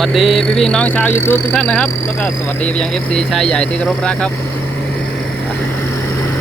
วัสดีพี่พี่ๆน้องชาว YouTube ทุกท่านนะครับ แล้วก็สวัสดีไปยัง FC ชายใหญ่ที่เคารพรักครับ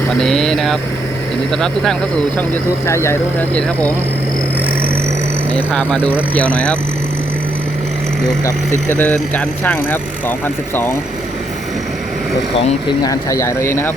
วันนี้นะครับยินดีต้อนรับทุกท่านเข้าสู่ช่อง YouTube ชายใหญ่รุ่งเรืองกิจครับผมนนี่พามาดูรถเกี่ยวหน่อยครับ อยู่กับติดเจริญการช่างนะครับ 2012รถของทีมงานชายใหญ่เราเองนะครับ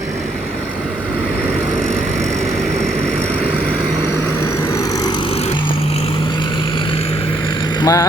มา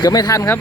เกือบไม่ทันครับ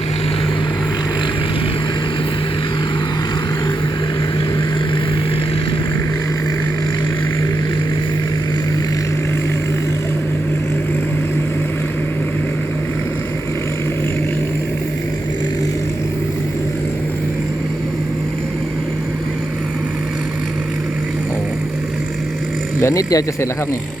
เหลือนิดเดียวจะเสร็จแล้วครับนี่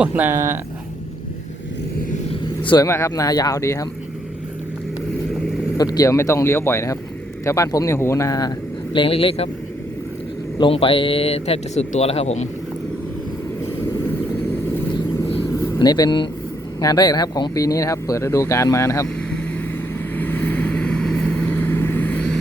อ้นา สวยมากครับ นายาวดีครับรถเกี่ยวไม่ต้องเลี้ยวบ่อยนะครับ แถวบ้านผมเนี่ยโหนาเลงเล็กๆครับ ลงไปแทบจะสุดตัวแล้วครับผม อันนี้เป็นงานแรกนะครับของปีนี้นะครับ เปิดฤดูกาลมานะครับ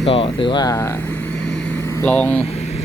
ก็ถือว่าลอง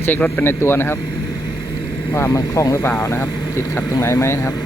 เช็ครถเป็นในตัวนะครับ ว่ามันคล่องหรือเปล่านะครับติดขัดตรงไหนไหมนะครับ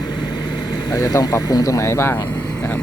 เราจะต้องปรับปรุงตรงไหนบ้างนะครับ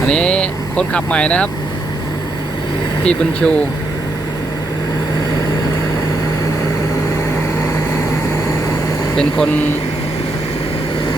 อันนี้คนขับใหม่นะครับ พี่บุญชู เป็นคน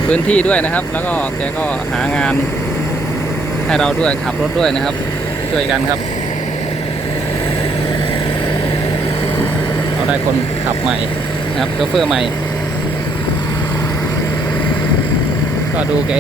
พื้นที่ด้วยนะครับ แล้วก็แกก็หางานให้เราด้วยขับรถด้วยนะครับ ช่วยกันครับ เราได้คนขับใหม่นะครับโชเฟอร์ใหม่ ก็ดูแก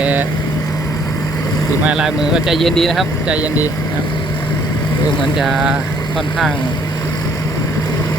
ฝีไม้ลายมือก็ใจเย็นดีนะครับ ใจเย็นดีนะครับ ดูเหมือนจะค่อนข้าง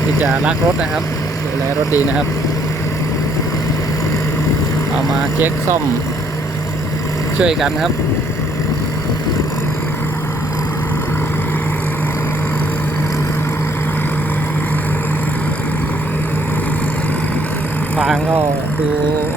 ที่จะรักรถนะครับดูแลรถดีนะครับ เอามาเช็คซ่อมช่วยกันครับฟางก็ดู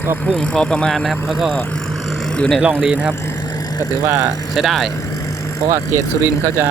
ก็พุ่งพอประมาณนะครับ แล้วก็อยู่ในร่องดีนะครับ ก็ถือว่าใช้ได้ เพราะว่าเกตสุรินทร์เขาจะ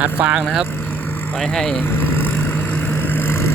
อัดฟางนะครับไปให้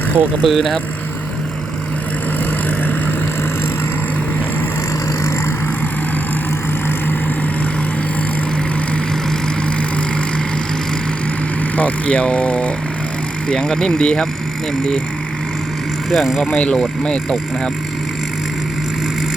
โคกระบือนะครับก็เกี่ยวเสียงก็นิ่มดีครับ นิ่มดี เครื่องก็ไม่โหลดไม่ตกนะครับ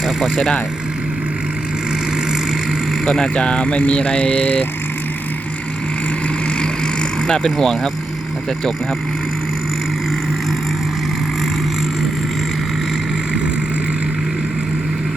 ก็พอใช้ได้ ก็น่าจะไม่มีอะไร น่าเป็นห่วงครับน่าจะจบนะครับ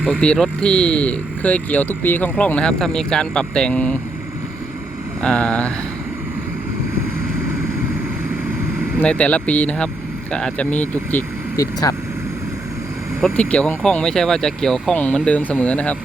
ปกติรถที่เคยเกี่ยวทุกปีคล่องๆนะครับ ถ้ามีการปรับแต่งในแต่ละปีนะครับ ก็อาจจะมีจุกจิกติดขัด รถที่เกี่ยวข้องๆไม่ใช่ว่าจะเกี่ยวข้องเหมือนเดิมเสมอนะครับ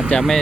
อาจจะไม่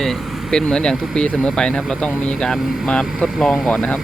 เป็นเหมือนอย่างทุกปีเสมอไปนะครับ เราต้องมีการมาทดลองก่อนนะครับ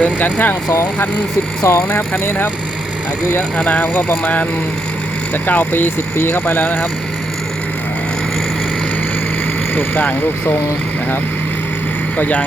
เจริญการช่าง 2012 นะครับคันนี้นะครับ อายุยานามก็ประมาณจะ 9 ปี 10 ปีเข้าไปแล้วนะครับรูปร่างรูปทรงนะครับ ก็ยัง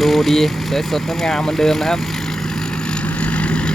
ดูดีสวยสดงดงามเหมือนเดิมนะครับ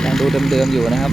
ยังดูเดิมๆอยู่นะครับ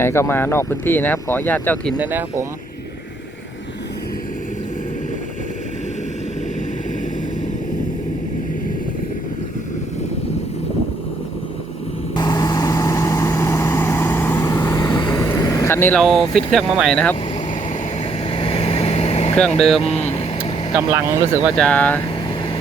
ครก็มานอกพื้นที่นะครับ ขอญาติเจ้าถิ่นด้วยนะครับผมคันนี้เราฟิตเครื่องมาใหม่นะครับ เครื่องเดิมกำลังรู้สึกว่าจะ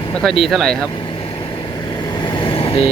ไม่ค่อยดีเท่าไหร่ครับดี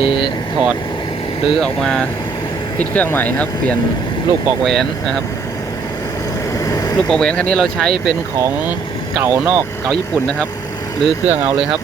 ถอดรื้อออกมาฟิตเครื่องใหม่ครับ เปลี่ยน ลูกปอกแหวนนะครับ ลูกปอกแหวนคันนี้เราใช้เป็นของเก่านอกเก่าญี่ปุ่นนะครับหรือเครื่องเอาเลยครับ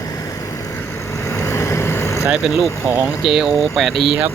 ใช้เป็นลูกของ JO 8E ครับ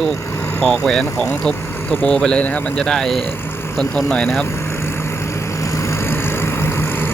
ลูกปอกแหวนของทบทโบไปเลยนะครับ มันจะได้ทนทนหน่อยนะครับ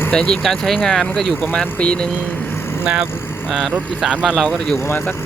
แต่จริงการใช้งานก็อยู่ประมาณปีหนึ่งนาอ่ารถอีสานบ้านเราก็จะอยู่ประมาณสัก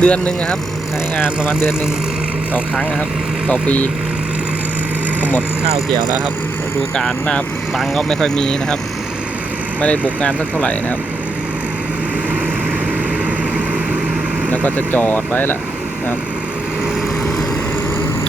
เดือนหนึ่งนะครับ ใช้งานประมาณเดือนหนึ่ง ต่อครั้งนะครับ ต่อปีก็หมดข้าวเกี่ยวแล้วครับดูการหน้าปังก็ไม่ค่อยมีนะครับ ไม่ได้บุกงานสักเท่าไหร่นะครับ แล้วก็จะจอดไว้ละนะครับ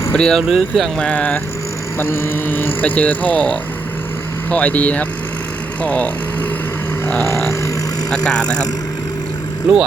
พอดีเราลื้อเครื่องมา มันไปเจอท่อท่อไอดีนะครับท่ออาอากาศนะครับรั่ว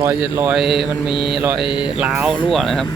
รอยรอยมันมีรอยร้าวรั่วนะครับ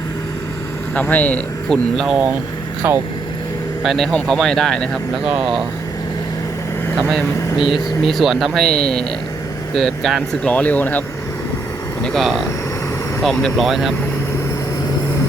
ทำให้ฝุ่นละอองเข้าไปในห้องเผาไหม้ได้นะครับ แล้วก็ทำให้มีมีส่วนทำให้เกิดการสึกหรอเร็วนะครับอันนี้ก็ซ่อมเรียบร้อยนะครับ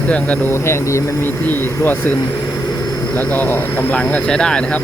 เครื่องก็ดูแห้งดีไม่มีที่รั่วซึม แล้วก็กำลังก็ใช้ได้นะครับ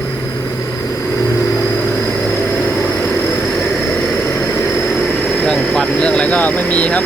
เรื่องควันเรื่องอะไรก็ไม่มีครับ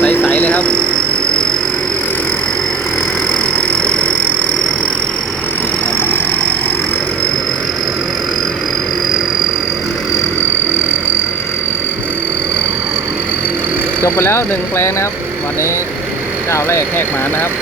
ใสๆเลยครับ บไปแล้วหนึ่งแปลงนะครับ วันนี้เจ้าแรกแหกหมานะครับ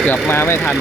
เกือบมาไม่ทัน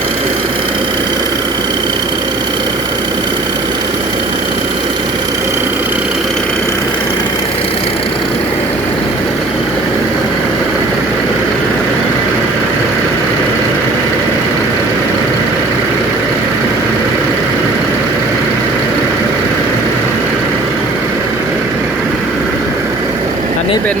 นี้เป็น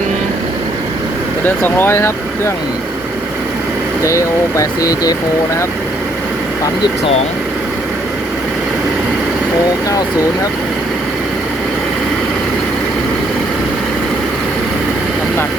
เดิน200 ครับ เครื่อง JO 8C J4 นะครับปั๊ม22 O 90 ครับน้ำหนัก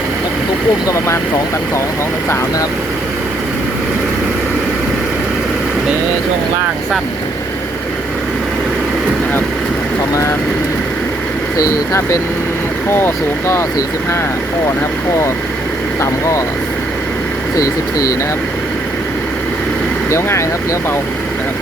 ตุ๊กอุ้มก็ประมาณ2ตัน2 2ตัน3นะครับอันนี้ช่วงล่างสั้นนะครับ ประมาณสี่ถ้าเป็น ข้อสูงก็ 45 ข้อนะครับ ข้อต่ำก็ 44 นะครับเลี้ยวง่ายครับเลี้ยวเบานะครับ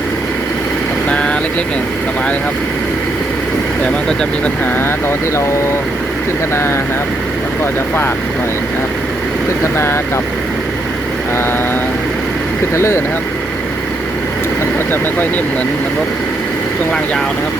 นาเล็กๆเนี่ยสบายเลยครับ แต่มันก็จะมีปัญหาตอนที่เราขึ้นคนานะครับ มันก็จะฟาดหน่อยนะครับ ขึ้นคนากับขึ้นเทรลเลอร์นะครับ มันก็จะไม่ค่อยนิ่มเหมือนเหมือนรถช่วงล่างยาวนะครับ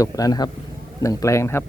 จบแล้วนะครับหนึ่งแปลงนะครับ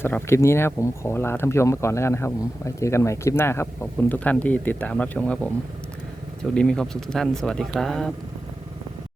สำหรับคลิปนี้นะครับผมขอลาท่านผู้ชมไปก่อนแล้วกันนะครับผมไว้เจอกันใหม่คลิปหน้าครับขอบคุณทุกท่านที่ติดตามรับชมครับผมโชคดีมีความสุขทุกท่านสวัสดีครับ